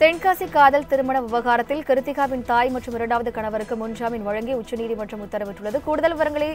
தென்காசி காதல் திருமண விவகாரத்தில் கிருத்திகாவின் தாய் மற்றும் இரண்டாவது கணவருக்கு முன்ஜாமீன் வழங்கி உச்சநீதிமன்றம் உத்தரவிட்டுள்ளது. கூடுதல் விவரங்களை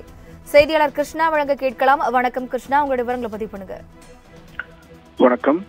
செய்தியாளர் கிருஷ்ணா வழங்க கேட்கலாம். வணக்கம் கிருஷ்ணா உங்களுடைய விவரங்களை பதிவு பண்ணுங்க. வணக்கம்.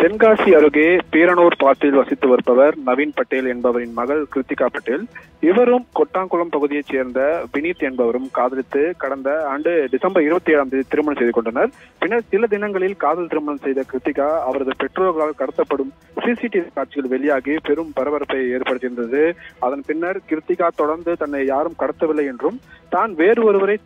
தென்காசி அருகே பீரனூர் பாத்தில் வசித்து வருபவர் நவீன் பட்டேல் என்பவரின் மகள் கிருத்திகா பட்டேல். இவரும் கொட்டாங்குளம் பகுதியைச் சேர்ந்த வினீத் என்பவரும் காதலித்து கடந்த ஆண்டு டிசம்பர் இருபத்தி ஏழாம் தேதி திருமணம் செய்து கொண்டனர். பின்னர் சில தினங்களில் காதல் திருமணம் செய்த கிருத்திகா அவரது பெற்றோர்களால் கடத்தப்படும் சிசிடிவி காட்சிகள் வெளியாகி பெரும் பரபரப்பை ஏற்படுத்தியிருந்தது. அதன் பின்னர் கிருத்திகா தொடர்ந்து தன்னை யாரும் கடத்தவில்லை என்றும் தான் வேறு ஒருவரை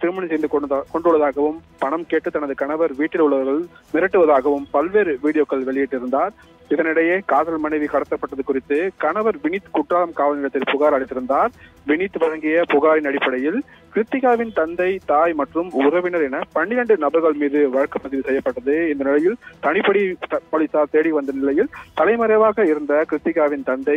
திருமணம் செய்து கொண்டுள்ளதாகவும் பணம் கேட்டு தனது கணவர் வீட்டில் உள்ளவர்கள் மிரட்டுவதாகவும் பல்வேறு வீடியோக்கள் வெளியிட்டு வெளியிட்டிருந்தார் இதனிடையே காதல் மனைவி கடத்தப்பட்டது குறித்து கணவர் வினித் குற்றாலம் காவல் நிலையத்தில் புகார் அளித்திருந்தார். வினித் வழங்கிய புகாரின் அடிப்படையில் கிருத்திகாவின் தந்தை தாய் மற்றும் உறவினர் என பன்னிரண்டு நபர்கள் மீது வழக்கு பதிவு செய்யப்பட்டது. இந்த நிலையில் தனிப்படி போலீசார் தேடி வந்த நிலையில் தலைமறைவாக இருந்த கிருத்திகாவின் தந்தை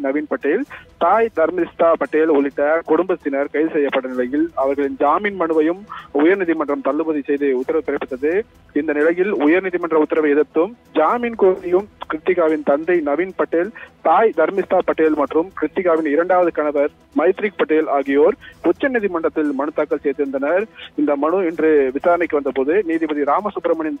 நவீன் பட்டேல் தாய் தர்மிஸ்தா பட்டேல் உள்ளிட்ட குடும்பத்தினர் கைது செய்யப்பட்ட நிலையில் அவர்களின் ஜாமீன் மனுவையும் உயர்நீதிமன்றம் தள்ளுபடி செய்து உத்தரவு பிறப்பித்தது. இந்த நிலையில் உயர்நீதிமன்ற உத்தரவை எதிர்த்தும் ஜாமீன் கோரியும் கிருத்திகாவின் தந்தை நவீன் பட்டேல் தாய் தர்மிஸ்தா பட்டேல் மற்றும் கிருத்திகாவின் இரண்டாவது கணவர் மைத்ரிக் பட்டேல் ஆகியோர் உச்சநீதிமன்றத்தில் மனு தாக்கல் செய்திருந்தனர். இந்த மனு இன்று விசாரணைக்கு வந்தபோது நீதிபதி ராமசுப்பிரமணியன்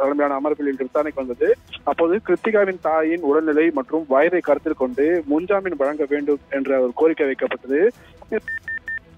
தலைமையான அமர்வில் இன்று விசாரணைக்கு வந்தது. அப்போது கிருத்திகாவின் தாயின் உடல்நிலை மற்றும் வயதை கருத்தில் கொண்டு முன்ஜாமீன் வழங்க வேண்டும் என்ற ஒரு கோரிக்கை வைக்கப்பட்டது.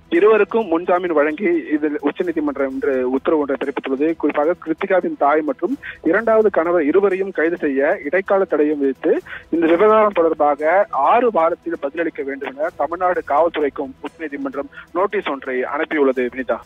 இருவருக்கும் முன்ஜாமீன் வழங்கி இதில் உச்சநீதிமன்றம் என்று உத்தரவு ஒன்றை பிறப்பித்துள்ளது. குறிப்பாக கிருத்திகாவின் தாய் மற்றும் இரண்டாவது கணவர் இருவரையும் கைது செய்ய இடைக்கால தடையும் விதித்து இந்த விவகாரம் தொடர்பாக ஆறு வாரத்தில் பதிலளிக்க வேண்டும் என தமிழ்நாடு காவல்துறைக்கும் உச்சநீதிமன்றம் நோட்டீஸ் ஒன்றை அனுப்பியுள்ளது. வினிதா.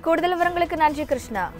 கூடுதல் விவரங்களுக்கு நன்றி கிருஷ்ணா.